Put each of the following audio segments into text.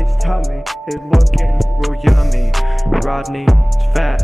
Rodney's tummy is looking real yummy. Rodney is fat.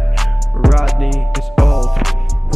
Rodney is old.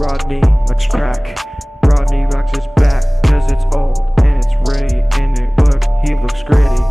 Rodney likes crack. Rodney rocks his back cause it's old and it's ready and it look he looks gritty.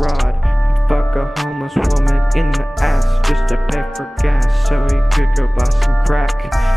Rod he'd fuck a homeless woman in the ass just to pay for gas so he could go buy some crack.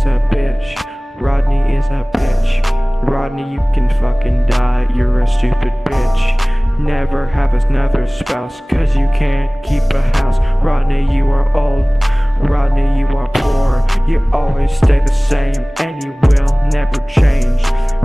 Is a bitch. Rodney is a bitch. Rodney, you can fucking die, you're a stupid bitch. Never have another spouse, cause you can't keep a house. Rodney, you are old. Rodney, you are poor. You always stay the same, and you will never change.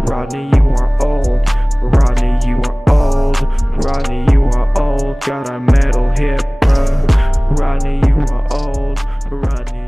Rodney, you are old. Rodney, you are old. Rodney, you are old. Got a metal hip, bro. Rodney, you are old. Rodney.